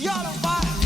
Y'all don't buy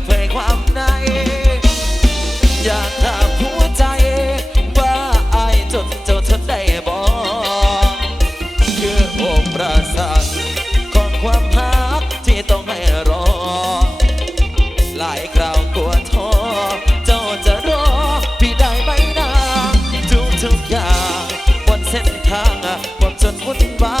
ทางความจนวุ่นวา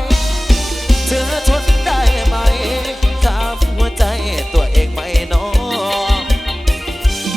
ยเธอทนได้ไหมถามหัวใจตัวเองไม่น้อง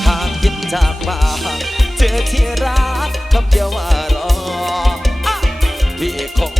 หากยินจากปากเจอที่รักคำเดียวว่ารอพี่คง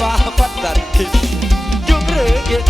ฟ้าพัดดันทิศยุ่งหรือกิน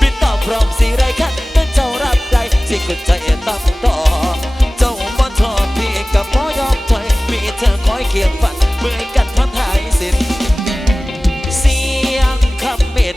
บินต่อพร้อมสีไรคันเป็นเจ้ารับใจสี่กุดใจตั้งต่อ เจ้าบ่ทอดพี่กับพ่อยอมถอย มีเธอคอยเคียงฝันเมื่อกันทำหายสิ้นเสียงคำเม็ด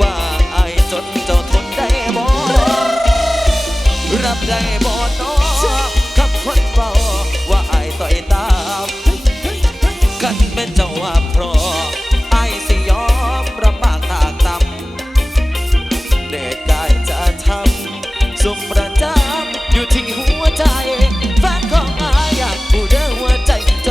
ว่าไอ้จนเจ้าทนได้บ่รับได้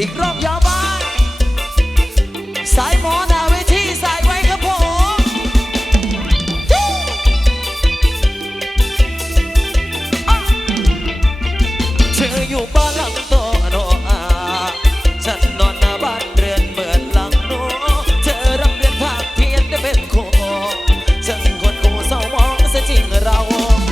อีกรอบย้ำ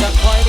that player.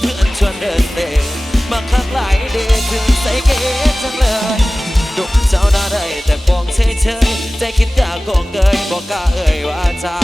เพื่อนชวนเดินเตะมาคักหลายเดถึงใส่เกจังเลยดุเจ้าหน้าได้แต่กองเฉยเฉยใจคิดอยากกองเกยบอกก้าเอ่ยว่าจา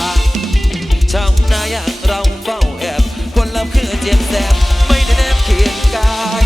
ช่างน้าอย่างเราเฝ้าแอบคนเราคือเจ็บแสบไม่ได้แนบเขียนกาย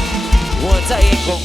หัวใจคง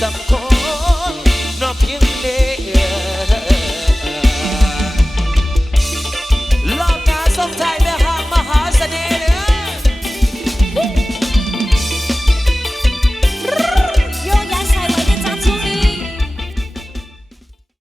สักคนนอกเพียงเดี